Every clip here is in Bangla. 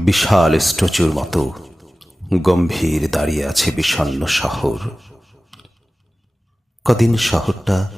বিশাল স্টচুর মতো গম্ভীর দাঁড়িয়ে আছে বিষণ্ন শহর। কদিন শহরটা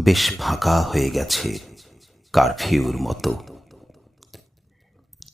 বেশ ফাঁকা হয়ে গেছে, কারফিউর মতো।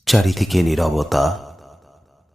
চারিদিকে নীরবতা,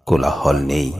কোলাহল নেই।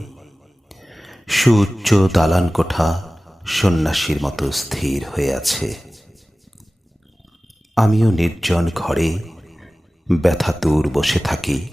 সুউচ্চ দালান কোঠা সন্ন্যাসীর মতো স্থির হয়ে আছে। আমিও নির্জন ঘরে ব্যথাতুর বসে থাকি।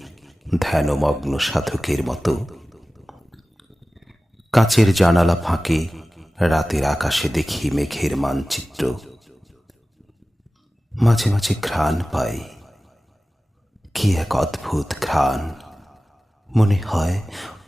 ধ্যানমগ্ন সাধকের মতো। কাচের জানালা ফাঁকে রাতের আকাশে দেখি মেঘের মানচিত্র। মাঝে মাঝে ঘ্রাণ পাই। কি এক অদ্ভুত ঘ্রাণ। মনে হয়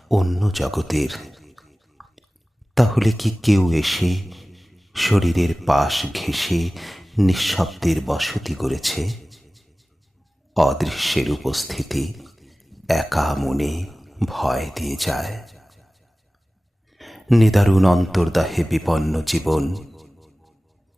অন্য জগতের। তাহলে কি কেউ এসে শরীরের পাশ ঘেঁষে নিঃশব্দের বসতি করেছে অদৃশ্যের উপস্থিতি একা মনে ভয় দিয়ে যায়। নিদারুণ অন্তর্দাহে বিপন্ন জীবন।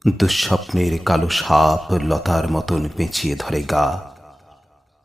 দুঃস্বপ্নের কালো সাপ লতার মতন পেঁচিয়ে ধরে গা।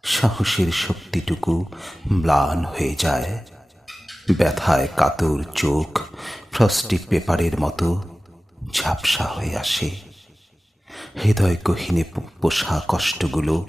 সাহসের শক্তিটুকু ম্লান হয়ে যায়। ব্যথায় কাতর চোখ ফ্রস্টি পেপারের মতো ঝাপসা হয়ে আসে। হৃদয় গহীনে পোষা কষ্টগুলো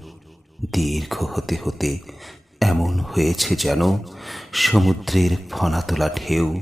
দীর্ঘ হতে হতে এমন হয়েছে যেন সমুদ্রের ফনা তোলা ঢেউ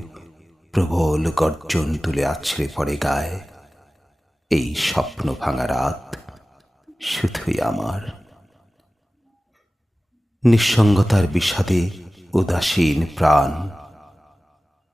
প্রবল গর্জন তুলে আছড়ে পড়ে গায়ে। এই স্বপ্ন ভাঙা রাত শুধুই আমার। নিঃসঙ্গতার বিষাদে উদাসীন প্রাণ,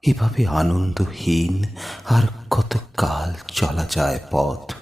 এভাবে আনন্দহীন আর কত কাল চলা যায় পথ।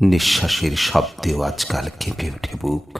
নিঃশ্বাসের শব্দেও আজকাল কেঁপে ওঠে বুক।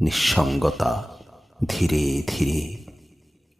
নিঃসঙ্গতা ধীরে ধীরে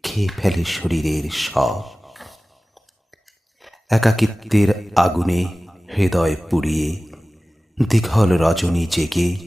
খেয়ে ফেলে শরীরের সব। একাকিত্বের আগুনে হৃদয় পুড়িয়ে দীঘল রজনী জেগে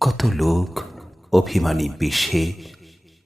কত লোক অভিমানী বিষে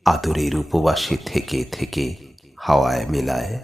আদরের উপবাসে থেকে থেকে হাওয়ায় মেলায়।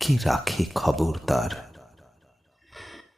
কি রাখে খবর তার?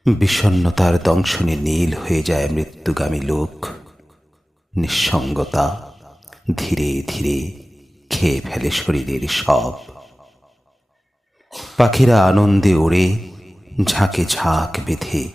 বিষণ্নতার দংশনে নীল হয়ে যায় মৃত্যুগামী লোক। নিঃসঙ্গতা ধীরে ধীরে খেয়ে ফেলে শরীরের সব। পাখিরা আনন্দে ওড়ে, ঝাঁকে ঝাঁক বেঁধে।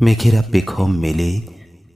মেঘেরা পেখম মেলে,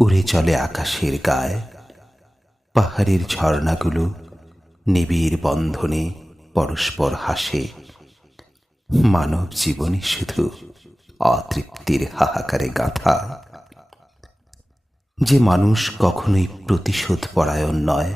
উড়ে চলে আকাশের গায়ে। পাহাড়ের ঝর্ণাগুলো নিবিড় বন্ধনে পরস্পর হাসে। মানব জীবনে শুধু অতৃপ্তির হাহাকারে গাথা। যে মানুষ কখনোই প্রতিশোধ পরায়ণ নয়,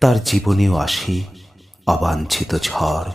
তার জীবনেও আসে অবাঞ্ছিত ঝড়।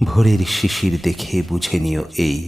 ভোরের শিশির দেখে বুঝে নিও এই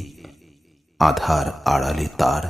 আধার আড়ালে তার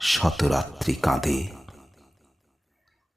শতরাত্রি কাঁদে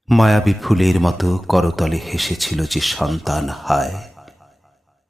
মায়াবী ফুলের মতো করতলে হেসেছিল যে সন্তান হায়,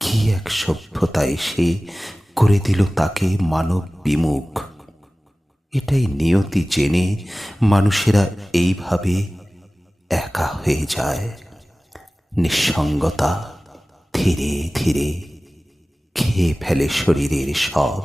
কি এক সভ্যতায় সে করে দিল তাকে মানব বিমুখ। এটাই নিয়তি জেনে মানুষেরা এইভাবে একা হয়ে যায়। নিঃসঙ্গতা ধীরে ধীরে খেয়ে ফেলে শরীরের সব।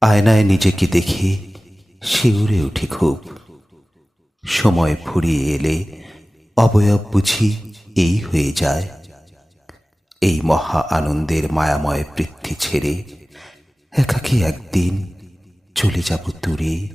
আয়নায় নিজেকে দেখে শিউরে উঠি খুব। সময় ফুরিয়ে এলে অবয়ব বুঝি এই হয়ে যায়। এই মহা আনন্দের মায়াময় বৃদ্ধি ছেড়ে একাকি একদিন চলে যাব দূরে।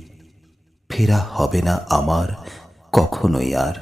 ফেরা হবে না আমার, কখনোই আর।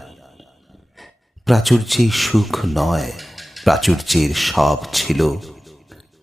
প্রাচুর্যেই সুখ নয়, প্রাচুর্যের সব ছিল।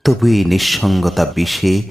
তবু এই নিঃসঙ্গতা বিষে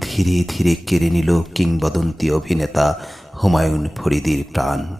ধীরে ধীরে কেড়ে নিল কিংবদন্তি অভিনেতা হুমায়ুন ফরিদির প্রাণ।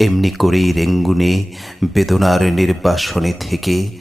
এমনি করেই রেঙ্গুনে বেদনার নির্বাসনে থেকে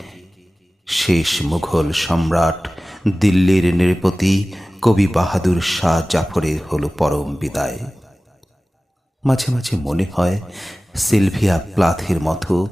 শেষ মুঘল সম্রাট দিল্লির নৃপতি কবি বাহাদুর শাহ জাফরের হলো পরম বিদায়। মাঝে মাঝে মনে হয়, সিলভিয়া প্লাথের মতো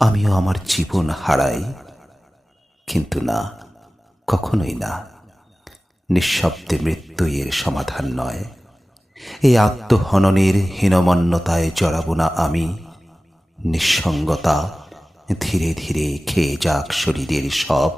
আমিও আমার জীবন হারাই। কিন্তু না, কখনোই না। নিঃশব্দে মৃত্যু এর সমাধান নয়। এই আত্মহননের হীনমন্যতায় জড়াবো না আমি। নিঃসঙ্গতা ধীরে ধীরে খেয়ে যাক শরীরের সব।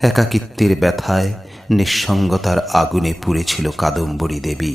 একাকিত্বের ব্যথায় নিঃসঙ্গতার আগুনে পুড়েছিল কাদম্বরী দেবী।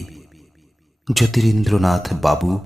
জ্যোতিরিন্দ্রনাথ বাবু,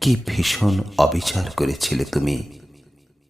কি ভীষণ অবিচার করেছিলে তুমি।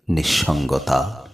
নিঃসঙ্গতা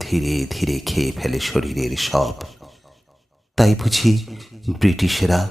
ধীরে ধীরে খেয়ে ফেলে শরীরের সব। তাই বুঝি ব্রিটিশেরা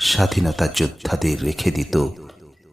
স্বাধীনতা যোদ্ধাদের রেখে দিত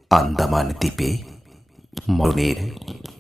আন্দামান দ্বীপে মনের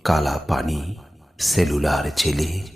কালা পানি সেলুলার জেলে।